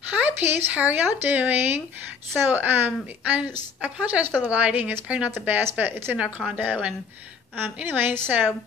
Hi, peeps. How are y'all doing? So, um, I, apologize for the lighting. It's probably not the best, but it's in our condo. And um, anyway, so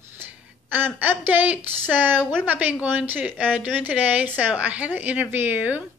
um, update. So, what have I been going to uh, doing today? So, I had an interview,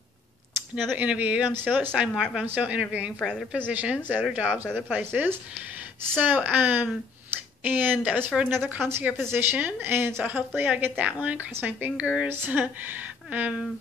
another interview. I'm still at Signmark, but I'm still interviewing for other positions, other jobs, other places. So, um, and that was for another concierge position. And so, hopefully, I'll get that one. Cross my fingers. um,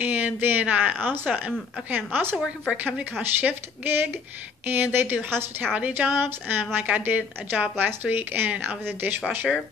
and then I also am okay. I'm also working for a company called Shiftgig, and they do hospitality jobs. Um, like I did a job last week, and I was a dishwasher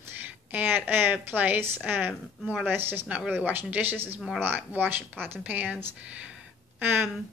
at a place. Um, more or less, just not really washing dishes. It's more like washing pots and pans. Um,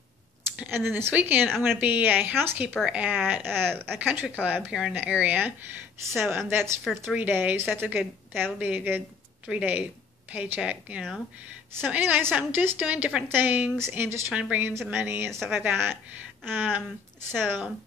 and then this weekend, I'm going to be a housekeeper at a, a country club here in the area. So um, that's for three days. That's a good. That'll be a good three day paycheck, you know. So anyway, so I'm just doing different things and just trying to bring in some money and stuff like that. Um, so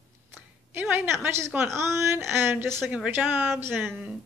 anyway, not much is going on. I'm just looking for jobs and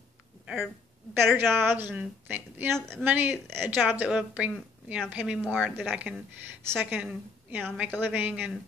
or better jobs and things, you know, money a job that will bring you know pay me more that I can so I can you know make a living and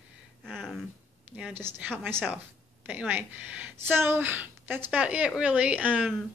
um, you know just help myself. But anyway, so that's about it really. Um,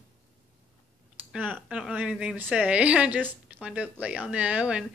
uh, I don't really have anything to say. I just wanted to let y'all know and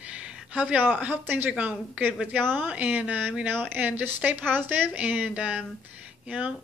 hope y'all hope things are going good with y'all and um, you know and just stay positive and um, you know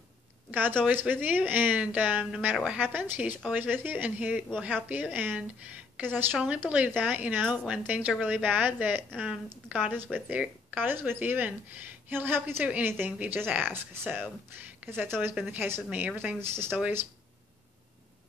God's always with you and um, no matter what happens he's always with you and he will help you and because I strongly believe that you know when things are really bad that um, God is with you God is with you and he'll help you through anything if you just ask so because that's always been the case with me everything's just always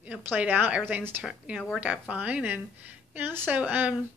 you know played out everything's you know worked out fine and you know so um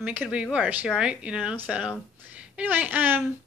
i mean could be worse right you know so anyway um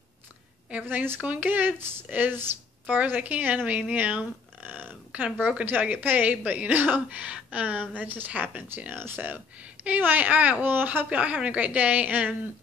everything's going good as far as i can. I mean you know um, kind of broke until i get paid but you know um that just happens you know so anyway all right well hope y'all are having a great day and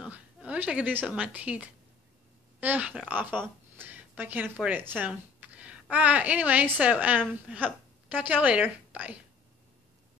oh, i wish i could do something with my teeth. Ugh, they're awful but i can't afford it so right anyway so um hope talk to y'all later. Bye